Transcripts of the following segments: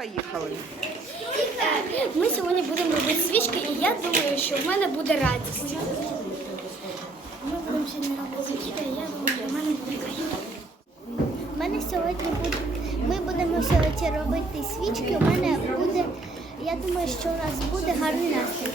Поїхали. Ми сьогодні будемо робити свічки, і я думаю, що в мене буде радість. Ми будемо сьогодні робити свічки, і я думаю, що в мене буде кайф. У мене сьогодні буде. Ми будемо сьогодні робити свічки. У мене буде. Я думаю, що у нас буде гарний настрій.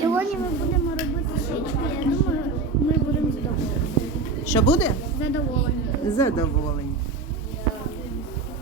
Сьогодні ми будемо робити свічки. Я думаю, ми будемо задоволені. Що буде? Задоволені. Задоволені.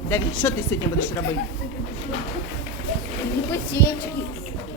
Давід, що ти сьогодні будеш робити? Свічки.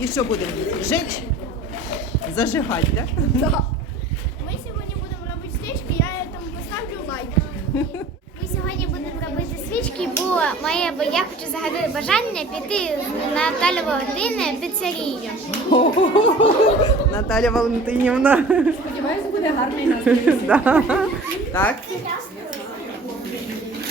І що будемо? Жечь? Зажигати, так? Да? Ми сьогодні будемо робити свічки, я там поставлю лайк. Ми сьогодні будемо робити свічки, бо моє бо я хочу загадати бажання піти на Наталю Валентини піцерію. Наталя Валентинівна. Сподіваюся, буде гарний настрій. Да. Так.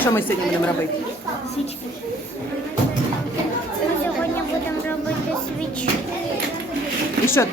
Що ми сьогодні будемо робити? Свічки. Ми сьогодні будемо робити свічки. І що,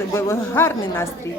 гарний настрій?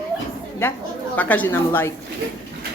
Да? Покажи нам лайк.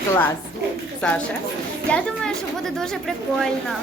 Клас. Саша? Я думаю, що буде дуже прикольно.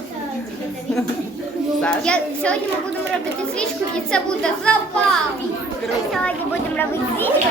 Саша? Я, сьогодні ми будемо робити свічку і це буде запал. Ми сьогодні будемо робити свічку.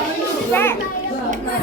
Це...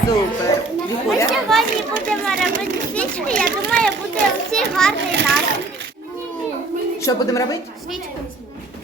Супер. Ми сьогодні будемо робити свічку, я думаю, буде всі гарний настрій. Що будемо робити? Свічку.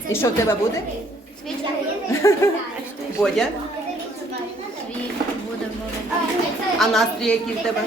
І що в тебе буде? Свічку. Бодя? А настрій який в тебе?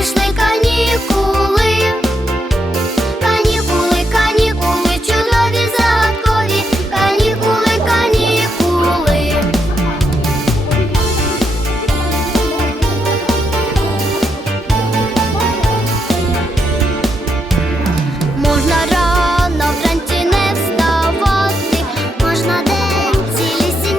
Бо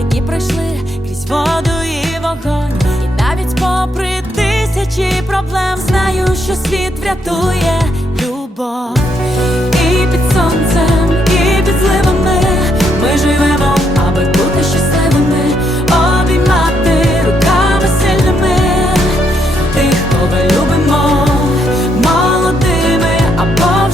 які пройшли крізь воду і вогонь. І навіть попри тисячі проблем знаю, що світ врятує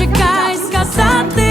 verticais, caçadeiros.